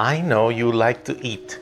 I know you like to eat,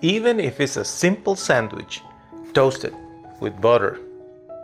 even if it's a simple sandwich, toasted with butter,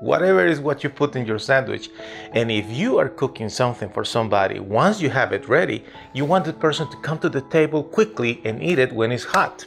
whatever is what you put in your sandwich. And if you are cooking something for somebody, once you have it ready, you want the person to come to the table quickly and eat it when it's hot.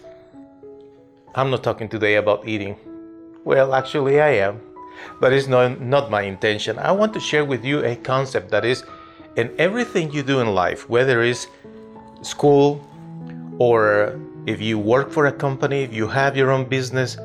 I'm not talking today about eating. Well, actually, I am, but it's not, not my intention. I want to share with you a concept that is in everything you do in life, whether it's school, or if you work for a company, if you have your own business,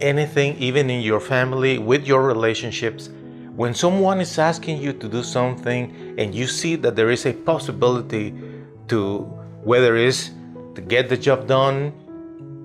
anything, even in your family, with your relationships, when someone is asking you to do something and you see that there is a possibility to, whether it's to get the job done,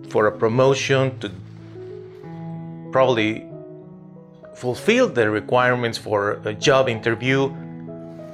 for a promotion, to probably fulfill the requirements for a job interview,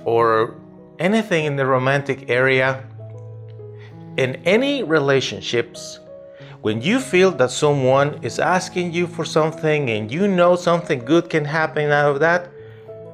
or anything in the romantic area, in any relationships, when you feel that someone is asking you for something and you know something good can happen out of that,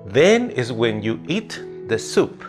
then is when you eat the soup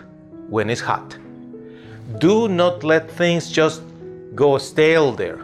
when it's hot. Do not let things just go stale there.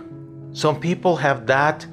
Some people have that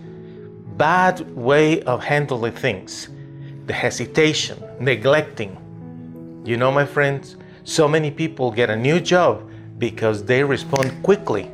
bad way of handling things the hesitation, neglecting. You know, my friends, so many people get a new job because they respond quickly.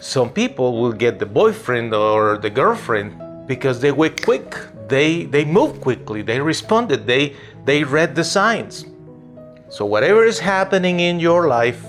Some people will get the boyfriend or the girlfriend because they were quick. They they move quickly. They responded. They they read the signs. So whatever is happening in your life,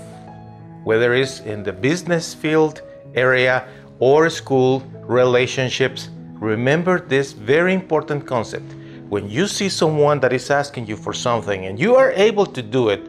whether it's in the business field area or school relationships, remember this very important concept. When you see someone that is asking you for something and you are able to do it,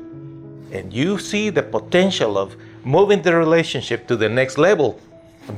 and you see the potential of moving the relationship to the next level,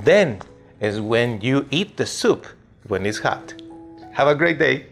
then is when you eat the soup when it's hot. Have a great day.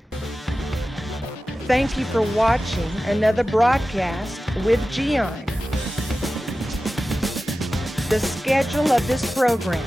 Thank you for watching another broadcast with Gian. The schedule of this program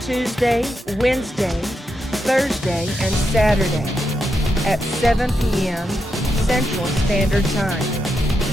Tuesday, Wednesday, Thursday, and Saturday at 7 p.m. Central Standard Time.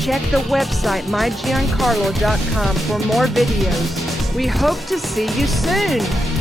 Check the website mygiancarlo.com for more videos. We hope to see you soon.